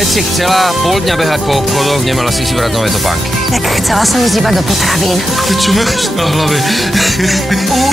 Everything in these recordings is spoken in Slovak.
Keď si chcela pol dňa behať po obchodoch, nemala si si brať nové topánky. Tak chcela som ísť iba do potravín. Ty čo máš na hlave?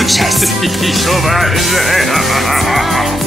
Účes.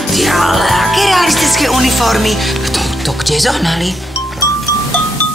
Ty ale aké realistické uniformy. To, to kde zohnali?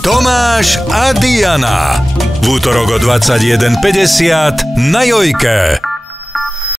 Tomáš a Diana. V útorok o 21.50 na Jojke.